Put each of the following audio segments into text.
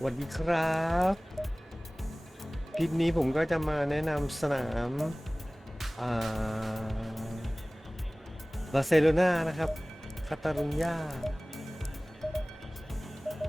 สวัสดีครับคลิปนี้ผมก็จะมาแนะนำสนามบาร์เซโลนานะครับคาตาลุญญา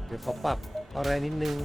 เดี๋ยวขอปรับอะไรนิดนึง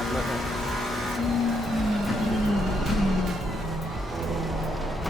ห้องสอบนะครับ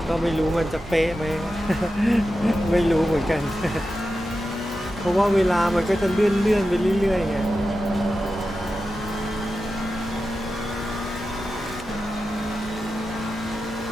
ก็ไม่รู้มันจะเป๊ะไหม ไม่รู้เหมือนกัน เพราะว่าเวลามันก็จะเลื่อนเลื่อนๆไปเรื่อยๆไง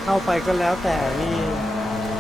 เข้าไปก็แล้วแต่นี่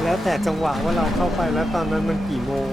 แล้วแต่จังหวะว่าเราเข้าไปแล้วตอนนั้นมันกี่โมง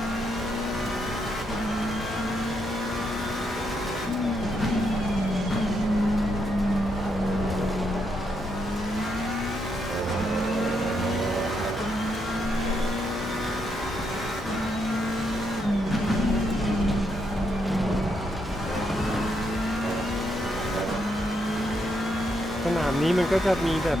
สนามนี้มันก็จะมีแบบ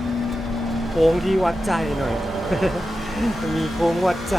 โค้งที่วัดใจหน่อย มีโค้งวัดใจ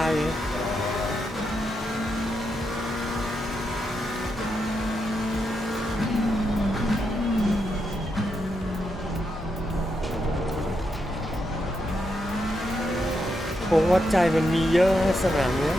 โค้งวัดใจมันมีเยอะสนามเนี้ย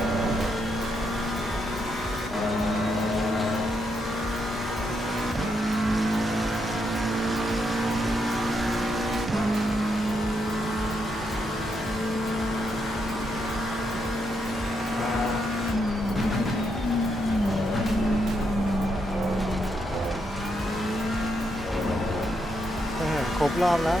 บรอบแล้ว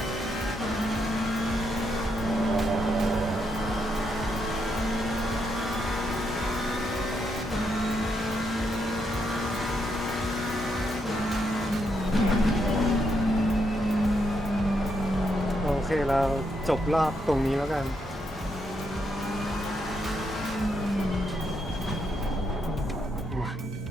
โอเคเราจบรอบตรงนี้แล้วกัน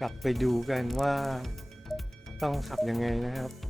กลับไปดูกันว่าต้องขับยังไงนะครับ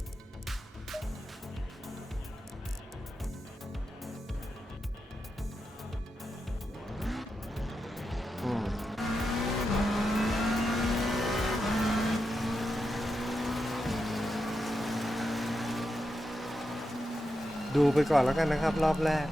ดูไปก่อนแล้วกันนะครับรอบแรก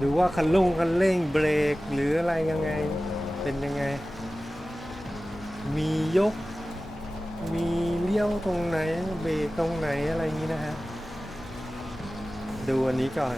ดูว่าคันลุงคันเร่งเบรกหรืออะไรยังไงเป็นยังไง มียก มีเลี้ยวตรงไหนเบรกตรงไหนอะไรอย่างนี้นะฮะดูอันนี้ก่อน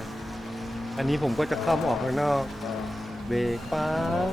อันนี้ผมก็จะเข้าออกข้างนอก เบรกป๊าบ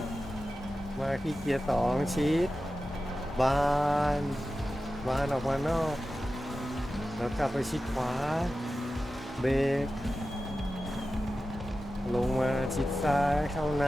มาที่เกียร์สองชีดบาน บานออกมานอก แล้วกลับไปชิดขวา เบรกลงมาชิดซ้ายเข้าใน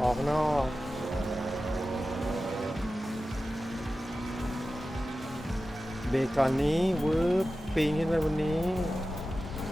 ออกนอก เบรกก่อนนี้วืบปีนขึ้นมาบนนี้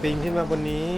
ปีนขึ้นมาบนนี้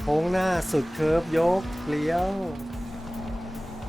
โค้งหน้าสุดเคิร์ฟยกเลี้ยว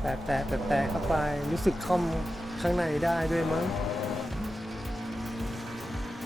แตะแตะแตะแตะเข้าไปรู้สึกค่อมข้างในได้ด้วยมั้ง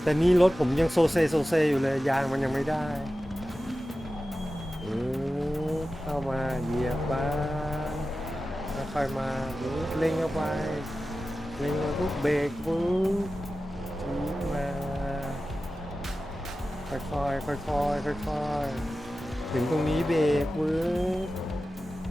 แต่นี่รถผมยังโซเซโซเซอยู่เลยยางมันยังไม่ได้เออเข้ามาเหยียบบ้างแล้วค่อยมาเร่งเข้าไปเร่งมาปุ๊บเบรกปุ๊บชี้มาค่อยๆค่อยๆค่อยๆถึงตรงนี้เบรกปุ๊บ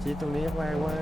ชี้ตรงนี้ไปว่า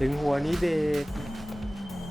ถึงหัวนี้เบรก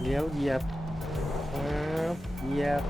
เลี้ยวเหยียบว้าบเหยียบ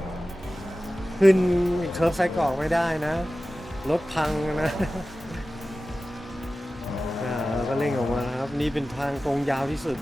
ขึ้นเคิร์ฟไซกรอกไม่ได้นะ รถพังนะอ่าแล้วก็เร่งออกมาครับ นี่เป็นทางตรงยาวที่สุด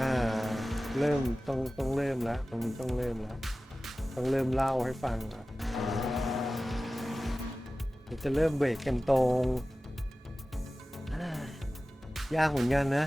อ่า เริ่มต้องต้องเริ่มแล้วตรงนี้ต้องเริ่มแล้ว ต้องเริ่มเล่าให้ฟังแล้วเราจะเริ่มเบรกกันตรงอ่า ยากเหมือนกันนะ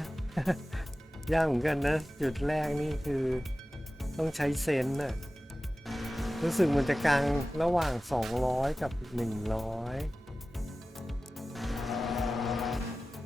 ยากเหมือนกันนะ จุดแรกนี่คือต้องใช้เซนน่ะรู้สึกมันจะกลางระหว่าง 200 กับ 100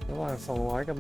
ระหว่าง 200 กับ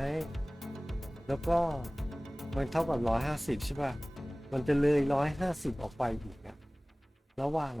100 แล้วก็มันเท่ากับ 150 ใช่ป่ะ มันจะเลย 150 ออกไปอีกอะระหว่าง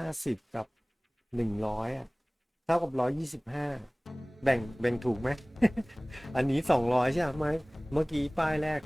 150 กับ 100อะเท่ากับ 125 แบ่งแบ่งถูกไหม อันนี้200ใช่ไหมเมื่อกี้ป้ายแรก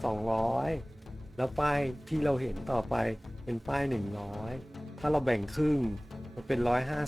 200แล้วป้ายที่เราเห็นต่อไปเป็นป้าย100ถ้าเราแบ่งครึ่งมันเป็น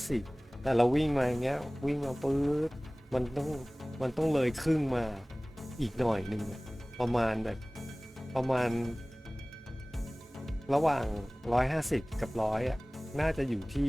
150แต่เราวิ่งมาอย่างเงี้ยวิ่งมาปื๊ดมันต้องมันต้องเลยครึ่งมาอีกหน่อยหนึ่งประมาณแบบประมาณ ระหว่าง 150 กับ 100อะน่าจะอยู่ที่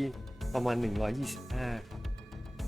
ประมาณ 125ครับ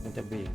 มันจะเบรก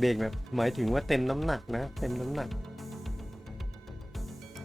เบรกแบบหมายถึงว่าเต็มน้ำหนักนะ เต็มน้ำหนัก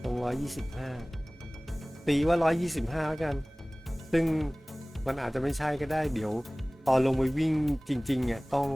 ตรง125ตีว่า125แล้วกัน ซึ่งมันอาจจะไม่ใช่ก็ได้ เดี๋ยวตอนลงไปวิ่งจริงๆเนี่ยต้อง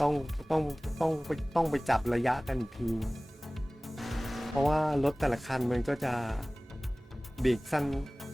ต้องต้องต้องไปต้องไปจับระยะกันที เพราะว่ารถแต่ละคันมันก็จะเบรกสั้น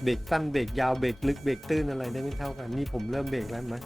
เบรกสั้นเบรกยาวเบรกลึกเบรกตื้นอะไรได้ไม่เท่ากัน นี่ผมเริ่มเบรกแล้วไหม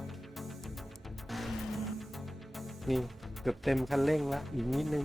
นี่ เกือบเต็มคันเร่งละอีกนิดนึง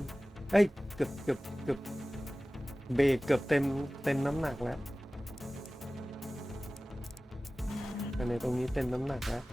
เอ้ยเกือบเกือบเกือบเบรกเกือบเต็มเต็มน้ำหนักแล้วอันนี้ตรงนี้เต็มน้ำหนักแล้ว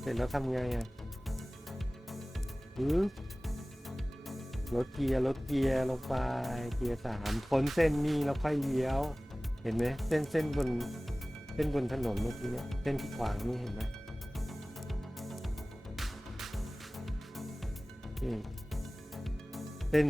เสร็จแล้วทำไงอะปึ๊บลดเกียร์ลดเกียร์ลงไปเกียร์สามพ้นเส้นนี้แล้วค่อยเลี้ยว เห็นไหมเส้นเส้นบนเส้นบนถนนเมื่อกี้เนี่ยเส้นที่ขวางนี่เห็นไหม นี่เส้น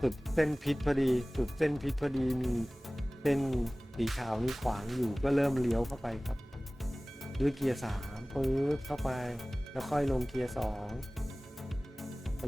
สุดเส้นพิษพอดี สุดเส้นพิษพอดีมีเส้นสีขาวนี่ขวางอยู่ก็เริ่มเลี้ยวเข้าไปครับด้วยเกียร์สามปึ๊บเข้าไป แล้วค่อยลงเกียร์สอง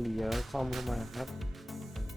เหลียวคอมเข้ามาครับ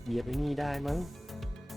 เหยียบไอ้นี่ได้มั้ง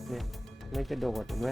เนี่ยไม่กระโดดเห็นไหม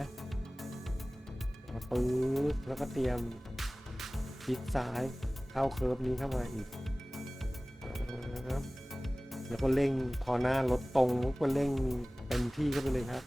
ปื๊ดแล้วก็เตรียมพลิกซ้ายเข้าเคิร์ฟนี้เข้ามาอีก แล้วก็เร่งพอหน้ารถตรงก็เร่งเต็มที่เข้าไปเลยครับ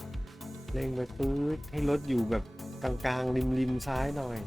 เร่งไปปื๊ดให้รถอยู่แบบกลางๆริมริมๆซ้ายหน่อย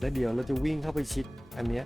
แล้วเดี๋ยวเราจะวิ่งเข้าไปชิดอันเนี้ย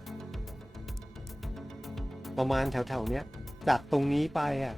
ประมาณแถวๆเนี้ยจากตรงนี้ไปอะ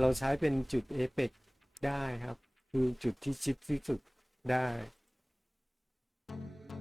เราใช้เป็นจุดเอเปกได้ครับ คือจุดที่ชิดที่สุดได้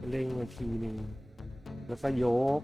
เร่งมาทีหนึ่งแล้วก็ยก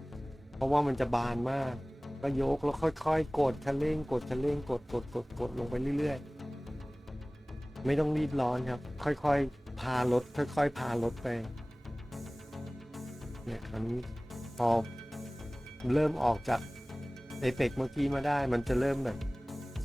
เพราะว่ามันจะบานมาก ก็ยกแล้วค่อยๆ กดคันเร่งกดคันเร่งกดกดกดกดลงไปเรื่อยๆ ไม่ต้องรีบร้อนครับ ค่อยๆ พารถค่อย ๆ พารถไปเนี่ยคราวนี้พอเริ่มออกจากเอเปกเมื่อกี้มาได้ มันจะเริ่มแบบ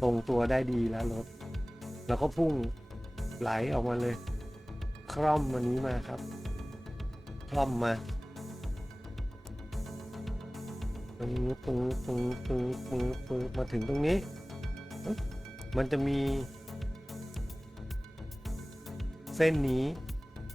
ทรงตัวได้ดีแล้วรถ แล้วก็พุ่งไหลออกมาเลย คร่อมวันนี้มาครับ คล่อมมา ตรงนี้ตรงตรงตรงตรงตรงมาถึงตรงนี้ มันจะมี เส้นนี้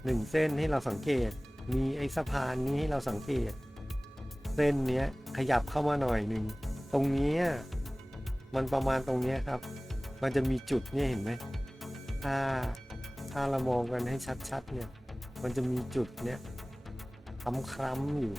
หนึ่งเส้นให้เราสังเกต มีไอ้สะพานนี้ให้เราสังเกต เส้นเนี้ยขยับเข้ามาหน่อยหนึ่ง ตรงนี้มันประมาณตรงนี้ครับ มันจะมีจุดเนี่ยเห็นไหม ถ้าถ้าเรามองกันให้ชัดๆเนี่ย มันจะมีจุดเนี่ยคล้ำๆอยู่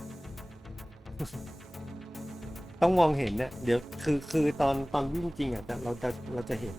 ต้องมองเห็นเนี่ยเดี๋ยวคือคือตอนตอนวิ่งจริงอะจะเราจะเราจะเห็น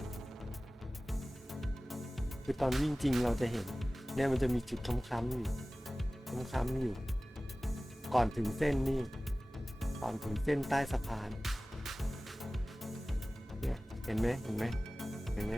คือตอนวิ่งจริงเราจะเห็น เนี่ยมันจะมีจุดคล้ำๆอยู่คล้ำๆอยู่ ก่อนถึงเส้นนี่ก่อนถึงเส้นใต้สะพานเนี่ยเห็นไหมเห็นไหมเห็นไหม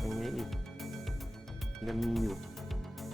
ตรงนี้อีกมันมีอยู่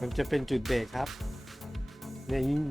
มันจะเป็นจุดเบรกครับเนี่ยยิ่ง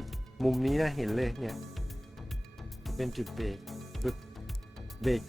มุมนี้นะเห็นเลยเนี่ย เป็นจุดเบรก เบรก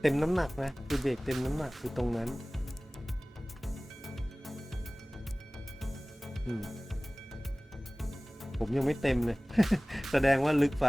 เต็มน้ำหนักนะคือเบรกเต็มน้ำหนักคือตรงนั้น อืม ผมยังไม่เต็มเลย แสดงว่าลึกไป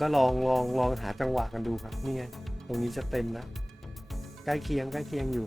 ก็ลองลองลองหาจังหวะกันดูครับนี่ไงตรงนี้จะเต็มนะใกล้เคียงใกล้เคียงอยู่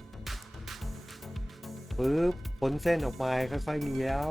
ปึ๊บพ้นเส้นออกไปค่อยๆเลี้ยว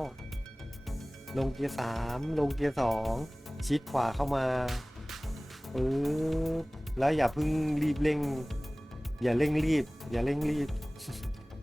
ลงเกียร์สามลงเกียร์สองชิดขวาเข้ามาปึ๊บ แล้วอย่าเพิ่งรีบเร่ง อย่าเร่งรีบ อย่าเร่งรีบ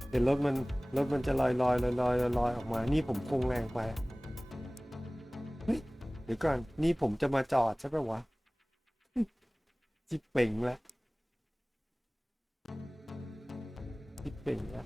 เดี๋ยวรถมันรถมันจะลอยลอยลอยลอยลอยออกมา นี่ผมคงแรงไปเฮ้ยเดี๋ยวก่อนนี่ผมจะมาจอดใช่ปะวะจิบเป่งแล้วจิบเป่งแล้ว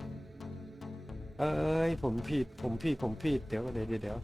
เอ้ยผมผิดผมผิดผมผิดเดี๋ยวเดี๋ยวเดี๋ยว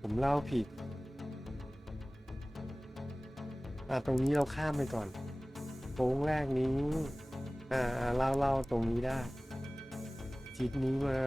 ผมเล่าผิด อะตรงนี้เราข้ามไปก่อนโค้งแรกนี้อ่าเล่าเล่าตรงนี้ได้ชิดนี้มา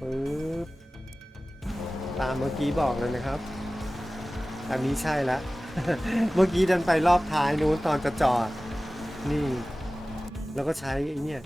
ปึ๊บตามเมื่อกี้บอกเลยนะครับ อันนี้ใช่ละ เมื่อกี้ดันไปรอบท้ายนู้นตอนจะจอด นี่ แล้วก็ใช้ไอ้เนี่ย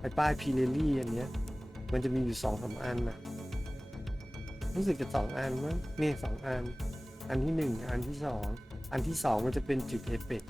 ไอ้ป้ายพีเรลี่อันเนี้ย มันจะมีอยู่สองสามอันนะรู้สึกจะสองอันมั้งนี่สองอัน อันที่หนึ่งอันที่สอง อันที่สองมันจะเป็นจุดเอเปก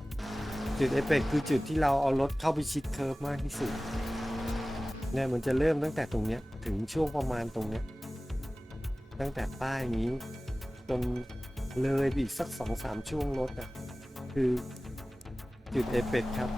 จุดเอเปกคือจุดที่เราเอารถเข้าไปชิดเคิร์ฟมากที่สุดเนี่ยมันจะเริ่มตั้งแต่ตรงเนี้ยถึงช่วงประมาณตรงเนี้ยตั้งแต่ป้ายนี้จนเลยอีกสักสองสามช่วงรถอะคือจุดเอเปกครับ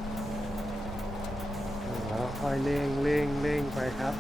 แล้วค่อยเร่งเร่งเร่งไปครับ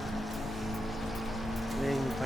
เร่งไป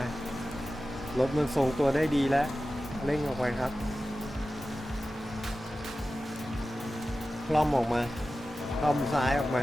รถมันทรงตัวได้ดีแล้วเร่งออกไปครับ คล่อมออกมาคล่อมซ้ายออกมา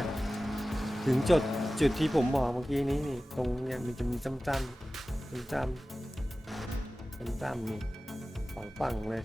ถึงจุดจุดที่ผมบอกเมื่อกี้นี้นี่ตรงเนี้ยมันจะมีจ้ำจ้ำจ้ำจ้ำจ้ำจ้ำนี่สองฝั่งเลย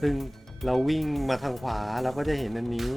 ซึ่งเราวิ่งมาทางขวาเราก็จะเห็นอันนี้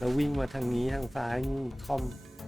เราวิ่งมาทางนี้ทางซ้ายนี่ค่อม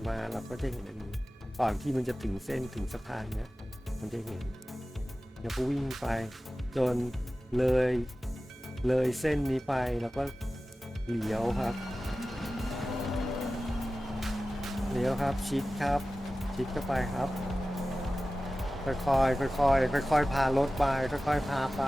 มาเราก็จะเห็นอันนี้ก่อนที่มันจะถึงเส้นถึงสะพานเนี้ยมันจะเห็นแล้วก็วิ่งไปจนเลยเลยเส้นนี้ไปแล้วก็ เลี้ยวครับ เลี้ยวครับ ชิดครับ ชิดเข้าไปครับ ค่อยๆค่อยๆค่อยๆพารถไป ค่อยๆพาไป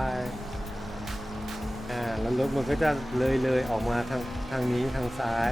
อ่า แล้วรถมันก็จะเลยเลยออกมาทางทางนี้ทางซ้าย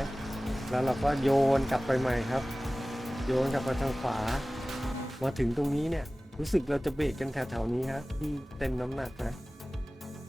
แล้วเราก็โยนกลับไปใหม่ครับ โยนกลับไปทางขวา มาถึงตรงนี้เนี่ย รู้สึกเราจะเบรกกันแถวๆนี้ครับที่เต็มน้ำหนักนะ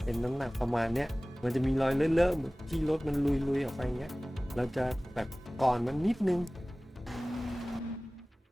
เต็มน้ำหนักประมาณเนี้ย มันจะมีรอยเลอะๆเหมือนที่รถมันลุยๆออกไปอย่างเงี้ย เราจะแบบก่อนมันนิดนึง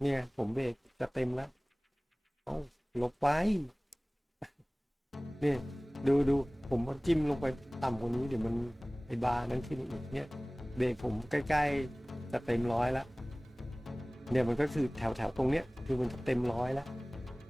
เนี่ย ผมเบรกจะเต็มแล้วเอาหลบไป เนี่ย ดูดูผมจิ้มลงไปต่ำกว่านี้เดี๋ยวมันไอบาร์นั้นขึ้นอีกเนี่ยเบรกผมใกล้ๆจะเต็มร้อยแล้วเนี่ยมันก็คือแถวแถวๆตรงเนี้ยคือมันจะเต็มร้อยแล้ว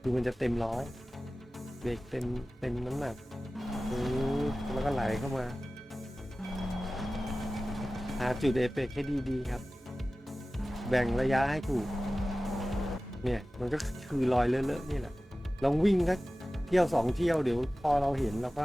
คือมันจะเต็มร้อยเบรกเต็มเต็มน้ำหนัก แล้วก็ไหลเข้ามา หาจุดเอเปกให้ดีๆครับ แบ่งระยะให้ถูก เนี่ยมันก็คือรอยเลอะๆนี่แหละ ลองวิ่งสักเที่ยวสองเที่ยวเดี๋ยวพอเราเห็นเราก็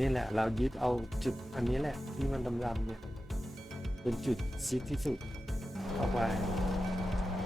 นี่แหละ เรายึดเอาจุดอันนี้แหละ ที่มันดำๆเนี่ย เป็นจุดชิดที่สุดเอาไป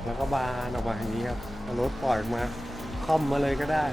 แล้วก็บานออกมาอย่างนี้ครับรถปล่อยออกมาค่อมมาเลยก็ได้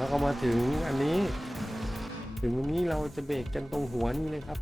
แล้วก็มาถึงอันนี้ ถึงตรงนี้เราจะเบรกกันตรงหัวนี่เลยครับ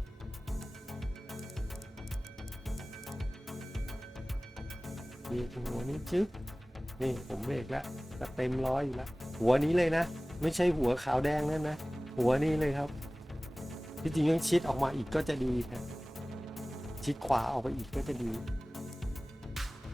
เบรกหัวนี้จึ๊บนี่ผมเบรกแล้วจะเต็มร้อยอยู่แล้วหัวนี้เลยนะ ไม่ใช่หัวขาวแดงนั่นนะ หัวนี้เลยครับที่จริงยังชิดออกมาอีกก็จะดีครับชิดขวาออกไปอีกก็จะดี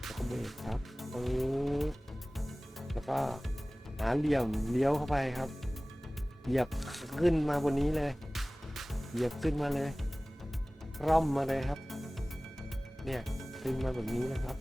แล้วก็เบรกครับปึ๊บแล้วก็ หาเหลี่ยมเลี้ยวเข้าไปครับ เหยียบขึ้นมาบนนี้เลย เหยียบขึ้นมาเลย ร่อมมาเลยครับ เนี่ยขึ้นมาแบบนี้นะครับ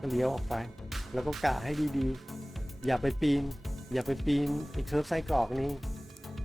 ก็เลี้ยวออกไป แล้วก็กะให้ดีๆ อย่าไปปีน อย่าไปปีนไอ้เคิร์ฟไส้กรอกนี้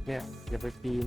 เนี่ย อย่าไปปีน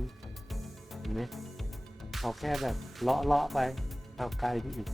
เห็นไหมเอาแค่แบบเลาะเลาะไป เอาไกลไปอีก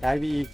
ไกลไปอีก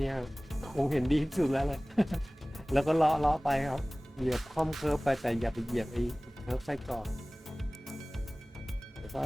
เนี่ยคงเห็นดีที่สุดแล้วเลยแล้วก็เลาะเลาะไปครับ เหยียบค่อมเคิร์ฟไปแต่อย่าไปเหยียบไอ้เคิร์ฟไส้กรอกแล้วก็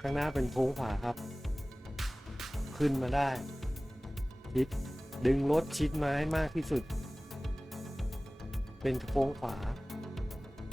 ข้างหน้าเป็นโค้งขวาครับ ขึ้นมาได้ชิดดึงรถชิดมาให้มากที่สุด เป็นโค้งขวา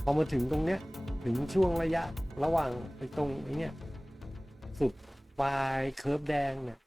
พอมาถึงตรงเนี้ย ถึงช่วงระยะระหว่างไอ้ตรงไอ้เนี้ยสุดปลายเคิร์ฟแดงเนี่ย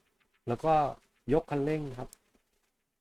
แล้วก็ ยกคันเร่งครับ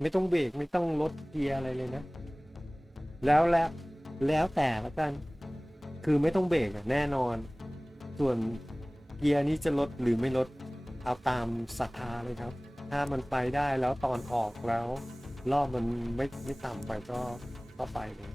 ไม่ต้องเบรกไม่ต้องลดเกียร์อะไรเลยนะ แล้วแล้วแล้วแต่ละกัน คือไม่ต้องเบรกแน่นอน ส่วนเกียร์นี้จะลดหรือไม่ลดเอาตามศรัทธาเลยครับ ถ้ามันไปได้แล้วตอนออกแล้วรอบมันไม่ไม่ต่ำไปก็ก็ไปเลย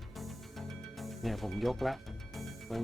เนี่ยผมยกละมัน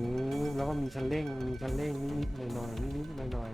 แล้วก็มีคันเร่งมีคันเร่งนิดๆหน่อยๆนิดๆหน่อย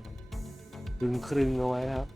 ๆครึงครึงเอาไว้ครับ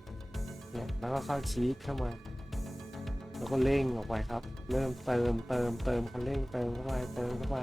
เนี่ยแล้วก็เข้าชีสเข้ามา แล้วก็เร่งออกไปครับ เริ่มเติมเติมเติมคันเร่งเติมเข้าไปเติมเข้าไป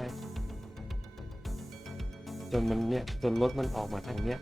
จนมันเนี่ยจนรถมันออกมาทางเนี้ย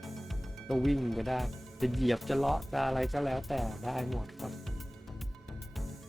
ก็วิ่งไปได้ จะเหยียบจะเลาะจะอะไรก็แล้วแต่ได้หมดครับ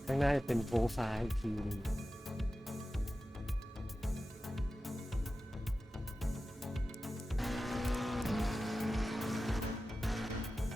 ข้างหน้าจะเป็นโค้งซ้ายอีกทีนึง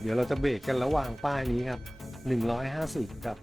ดี๋ยวเราจะเบรกกันระหว่างป้ายนี้ครับ 150 กับ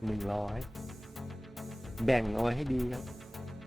100 แบ่งเอาไว้ให้ดีครับ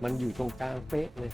มันอยู่ตรงกลางเป๊ะเลย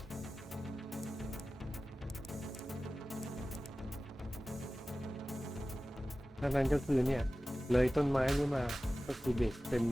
ถ้านั้นก็คือเนี่ย เลยต้นไม้นี้มาก็คือเบรกเต็ม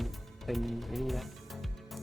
เต็มนี่แล้ว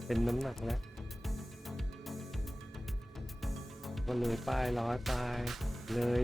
เป็นน้ำหนักแล้วก็เลยป้ายร้อยป้ายเลย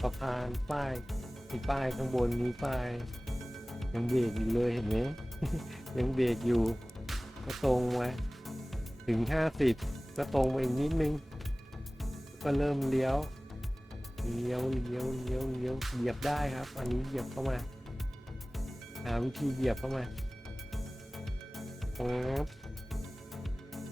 สะพานป้าย มีป้ายข้างบนมีป้ายยังเบรกอยู่เลยเห็นไหมยังเบรกอยู่ ก็ตรงไว้ถึงห้าสิบก็ตรงไปอีกนิดนึง ก็เริ่มเลี้ยวเลี้ยวเลี้ยวเลี้ยวเลี้ยวเหยียบได้ครับ อันนี้เหยียบเข้ามาหาวิธีเหยียบเข้ามาปึ๊บ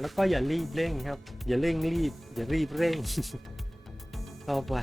แล้วก็อย่ารีบเร่งครับ อย่าเร่งรีบ อย่ารีบเร่งเข้าไป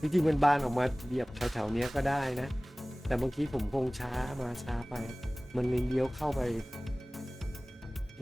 จริงๆมันบานออกมาเหยียบแถวๆเนี้ยก็ได้นะ แต่เมื่อกี้ผมคงช้ามาช้าไป มันเลยเลี้ยวเข้าไป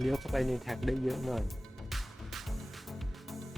เลี้ยวเข้าไปในแท็กได้เยอะหน่อย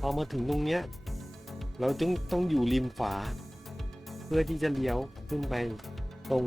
พอมาถึงตรงเนี้ย เราจึงต้องอยู่ริมขวาเพื่อที่จะเลี้ยวขึ้นไปตรง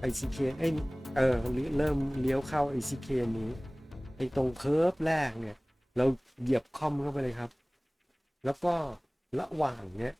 ไอซีเเอ้ยเออเริ่มเลี้ยวเข้าไอซีเคนี้ไอตรงเคิร์ฟแรกเนี่ย เราเหยียบคอมเข้าไปเลยครับ แล้วก็ระหว่างเนี้ย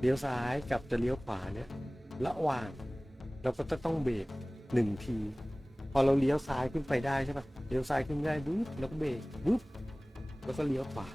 เลี้ยวซ้ายกับจะเลี้ยวขวาเนี่ยระหว่างเราก็จะต้องเบรกหนึ่งที พอเราเลี้ยวซ้ายขึ้นไปได้ใช่ปะเลี้ยวซ้ายขึ้นได้ปุ๊บแล้วก็เบรกปุ๊บแล้วก็เลี้ยวขวา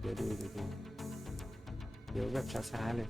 เดี๋ยวดูเดี๋ยวดูเดี๋ยวแบบช้าๆเลย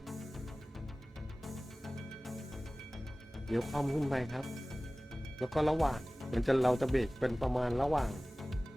เดี๋ยวคอมขึ้นไปครับ แล้วก็ระหว่างมันจะเราจะเบรกเป็นประมาณระหว่าง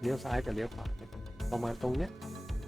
เลี้ยวซ้ายกับเลี้ยวขวาประมาณตรงเนี้ย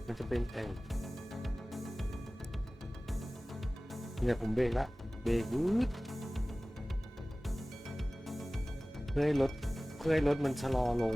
มันจะเป็นแอ่ง เนี่ยผมเบรกละเบรกวืดเพื่อให้รถเพื่อให้รถมันชะลอลง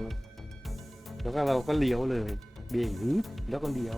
แล้วก็เราก็เลี้ยวเลย เบรกวืดแล้วก็เลี้ยว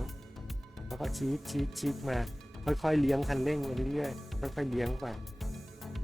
แล้วก็ชี้ชี้ชี้มา ค่อยๆเลี้ยงคันเร่งไปเรื่อยๆค่อยๆเลี้ยงไป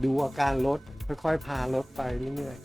ดูอาการรถค่อยๆพารถไปเรื่อย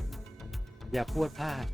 ๆอย่าพูดพลาด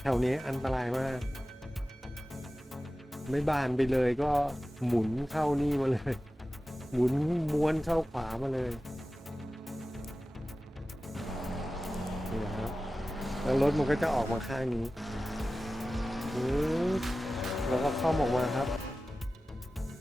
แถวนี้อันตรายมากไม่บานไปเลยก็หมุนเข้านี่มาเลย หมุนม้วนเข้าขวามาเลยนี่นะครับ แล้วรถมันก็จะออกมาข้างนี้แล้วก็เข้าออกมาครับ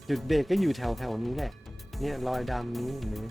จุดเบรกก็อยู่แถวแถวนี้แหละ เนี่ยรอยดำนี้เห็นไหม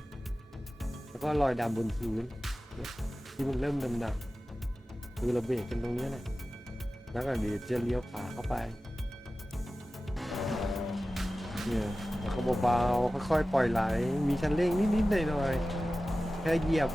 แล้วก็รอยดำบนพื้นที่มันเริ่มดำๆคือเราเบรกกันตรงเนี้ยแหละแล้วก็เดี๋ยวจะเลี้ยวขวาเข้าไปเนี่ย แล้วก็เบาๆค่อยๆปล่อยไหล มีคันเร่งนิดๆหน่อยๆแค่เหยียบ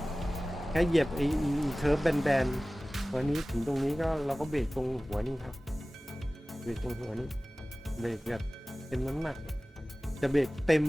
แค่เหยียบไอ้ไอ้ไอ้เคิร์ฟแบนๆวันนี้ถึงตรงนี้ก็เราก็เบรกตรงหัวนี่ครับ เบรกตรงหัวนี่เบรกแบบเต็มน้ำหนัก จะเบรกเต็ม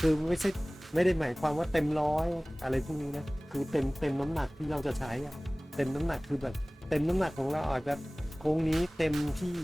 คือไม่ใช่ไม่ได้หมายความว่าเต็มร้อยอะไรพวกนี้นะคือเต็มเต็มน้ำหนักที่เราจะใช้อะเต็มน้ำหนักคือแบบ เต็มน้ำหนักของเราอาจจะโค้งนี้เต็มที่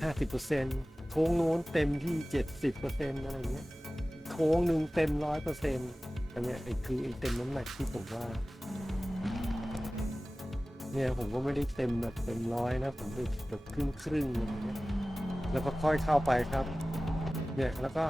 50% โค้งโน้นเต็มที่70%อะไรอย่างเงี้ยโค้งหนึ่งเต็มร้อยเปอร์เซ็นต์อันเนี้ยไอ้คือไอ้เต็มน้ำหนักที่ผมว่า เนี่ยผมก็ไม่ได้เต็มแบบเต็มร้อยนะ ผมไปแบบครึ่งครึ่งอะไรเงี้ยแล้วก็ค่อยเข้าไปครับ เนี่ยแล้วก็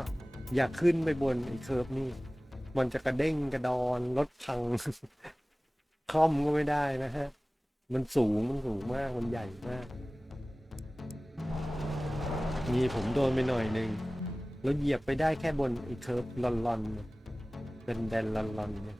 อยากขึ้นไปบนไอ้เคิร์ฟนี่ มันจะกระเด้งกระดอนรถพังคล่อมก็ไม่ได้นะฮะ มันสูงมันสูงมากมันใหญ่มาก นี่ผมโดนไปหน่อยหนึ่งแล้วเหยียบไปได้แค่บนอ้เคิร์ฟลอนลอนๆเป็นแดนลอนลอนๆเนี่ย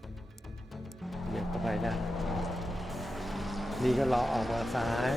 เหยียบเข้าไปได้ นี่ก็ล้อออกมาซ้าย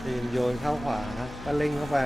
เตรีมโยนเข้าขวาก็เร่งเข้าไป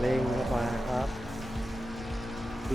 เร่งเข้าไปครับ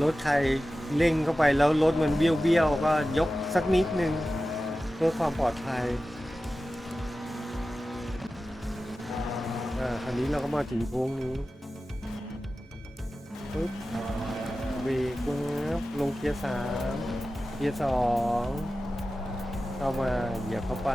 รถใครเร่งเข้าไปแล้วรถมันเบี้ยวเบี้ยวๆก็ยกสักนิดนึงเพื่อความปลอดภัยาคันนี้เราก็มาถึงโค้งนี้ปึ๊บเบรกปึ๊บลงเกียร์สามเกียร์สองเข้ามาเหยียบเข้าไป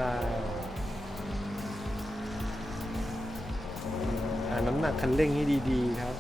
อ่าน้ำหนักคันเร่งให้ดีๆครับ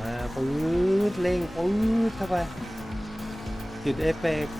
มาปื๊ดเร่งปื๊ดเข้าไปจุดเอฟเฟกต์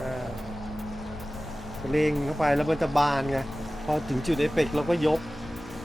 อ่าเร่งเข้าไปแล้วมันจะบานไง พอถึงจุดเอฟเฟกเราก็ยก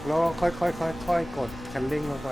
แล้วก็ค่อยๆค่อยๆกดคันเร่งลงไป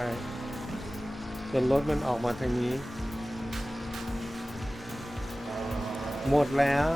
จนรถมันออกมาทางนี้ หมดแล้ว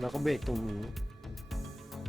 เราก็เบรกตรงนี้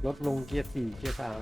ลดลงเกียร์สี่เกียร์สาม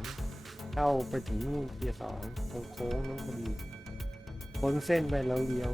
เข้าไปถึงนู่นเกียร์สองตรงโค้งนั้นพอดีบนเส้นไปแล้วเลี้ยว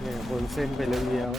เนี่ยบนเส้นไปแล้วเลี้ยว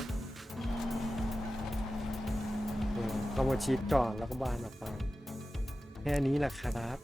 เอามาชิดก่อนแล้วก็บานออกไปแค่นี้แหละครับ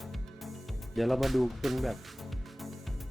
เดี๋ยวเรามาดูเป็นแบบ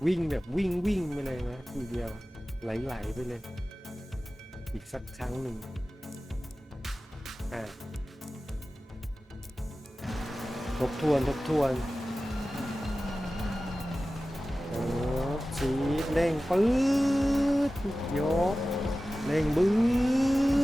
วิ่งแบบวิ่งวิ่งไปเลยนะทีเดียวไหลๆไปเลย อีกสักครั้งหนึ่งอ่าทบทวนทบทวนโอ้ชีดเร่งปื๊ดยกเร่งบื้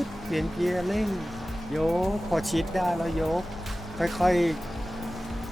ดเปลี่ยนเกียร์เร่ง ยกพอชิดได้แล้วยก ค่อย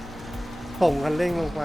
ๆส่งคันเร่งลงไป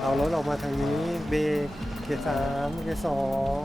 เอารถออกมาทางนี้เบรกเกียร์สามเกียร์สอง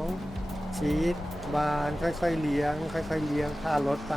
ชีดบานค่อยๆเลี้ยง ค่อยๆเลี้ยงพารถไป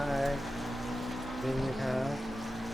เป็นไงครับ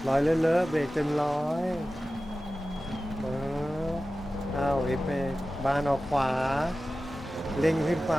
ร้อยเลอะๆเบรกเต็มร้อยเอ้าวเอเปบานออกขวาเร่งขึ้นไป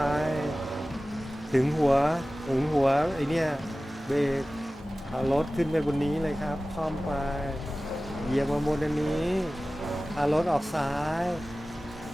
ถึงหัวถึงหัวไอเนี่ยเบรกเอารถขึ้นไปบนนี้เลยครับคล่อมไปเหยียบมาบนอันนี้เอารถออกซ้าย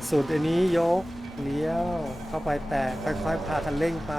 สุดอันนี้ยกเลี้ยวเข้าไปแตะค่อยๆพาคันเร่งไป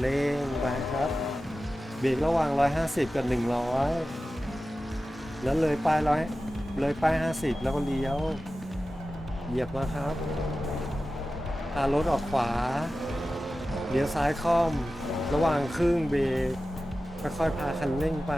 เร่งไปครับเบรกระหว่าง 150 กับ 100 แล้วเลยป้ายร้อยเลยป้าย 50 แล้วก็เลี้ยว เหยียบมาครับพารถออกขวา เลี้ยวซ้ายค่อม ระหว่างครึ่งเบรกค่อยๆพาคันเร่งไป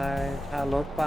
พารถไป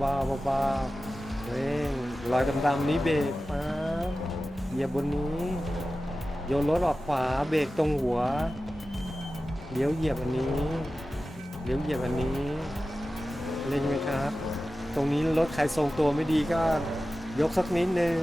เบาๆเบาๆเร่งรอยดำๆนี้เบรกมาเหยียบบนนี้ โยนรถออกขวาเบรกตรงหัวเลี้ยวเหยียบอันนี้เลี้ยวเหยียบอันนี้เล็งไหมครับ ตรงนี้รถใครทรงตัวไม่ดีก็ยกสักนิดนึง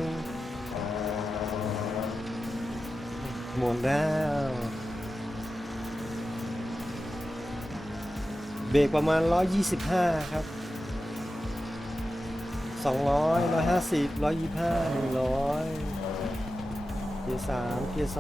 หมดแล้ว เบรกประมาณ 125 ครับ 200 150 125 100 เกียร์3เกียร์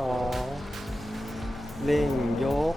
2เร่งยก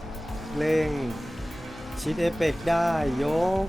เร่ง ชิดเอเปกได้ยก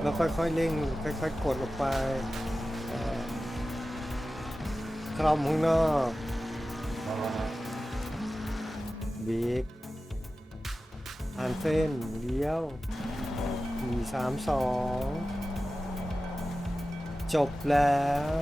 แล้วค่อยๆเร่ง ค่อยๆกดออกไปคลอมข้างนอกเบรกผ่านเส้นเลี้ยว มีสามสองจบแล้ว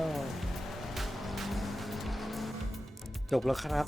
จบแล้วครับ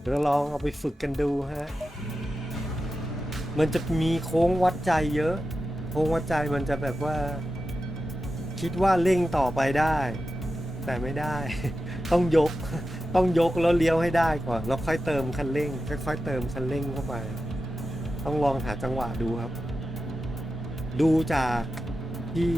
เดี๋ยวเราลองเอาไปฝึกกันดูฮะ มันจะมีโค้งวัดใจเยอะ โค้งวัดใจมันจะแบบว่า คิดว่าเร่งต่อไปได้ แต่ไม่ได้ ต้องยก ต้องยกแล้วเลี้ยวให้ได้ก่อน แล้วค่อยเติมคันเร่ง ค่อยๆเติมคันเร่งเข้าไป ต้องลองหาจังหวะดูครับ ดูจากที่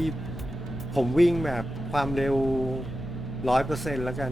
ผมวิ่งแบบความเร็วร้อยเปอร์เซ็นต์แล้วกัน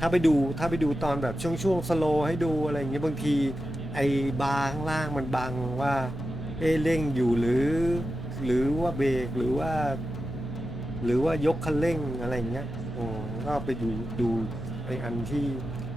ถ้าไปดูถ้าไปดูตอนแบบช่วงช่วงสโลให้ดูอะไรอย่างเงี้ยบางที ไอ้บาข้างล่างมันบังว่า เอเร่งอยู่หรือ หรือว่าเบรกหรือว่า หรือว่ายกคันเร่งอะไรอย่างเงี้ยโอ้ก็ไปดูดูไออันที่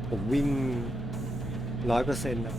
ผมวิ่งร้อยเปอร์เซ็นต์อะ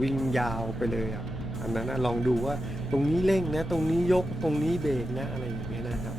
วิ่งยาวไปเลยอะอันนั้นอะลองดูว่าตรงนี้เร่งนะ ตรงนี้ยกตรงนี้เบรกนะอะไรอย่างเงี้ยนะครับ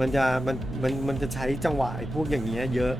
มันจะมันมันมันจะใช้จังหวะไอ้พวกอย่างเงี้ยเยอะ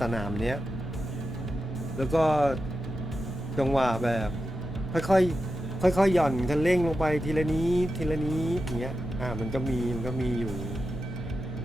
สนามเนี้ยแล้วก็จังหวะแบบค่อยๆค่อยๆหย่อนคันเร่งลงไปทีละนี้ทีละนี้อย่างเงี้ย อ่า มันก็มีมันก็มีอยู่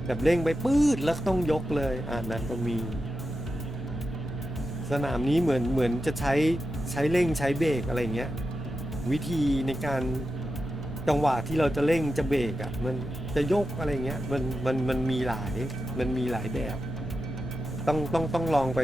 แบบเร่งไปปื๊ดแล้วต้องยกเลย อ่านั้นก็มี สนามนี้เหมือนเหมือนจะใช้ใช้เร่งใช้เบรกอะไรเงี้ยวิธีในการจังหวะที่เราจะเร่งจะเบรกอะมันจะยกอะไรเงี้ยมันมันมันมีหลายมันมีหลายแบบ ต้องต้องต้องลองไป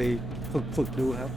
ฝึกฝึกดูครับ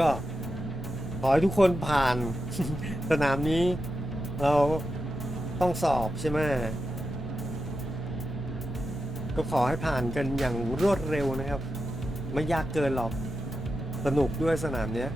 ก็ขอให้ทุกคนผ่านสนามนี้ เราต้องสอบใช่ไหมก็ขอให้ผ่านกันอย่างรวดเร็วนะครับ ไม่ยากเกินหรอก สนุกด้วยสนามเนี้ย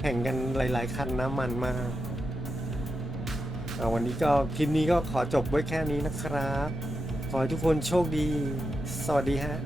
แข่งกันหลาย ๆ คันนะมันมากเอาวันนี้ก็คลิปนี้ก็ขอจบไว้แค่นี้นะครับ ขอให้ทุกคนโชคดี สวัสดีฮะ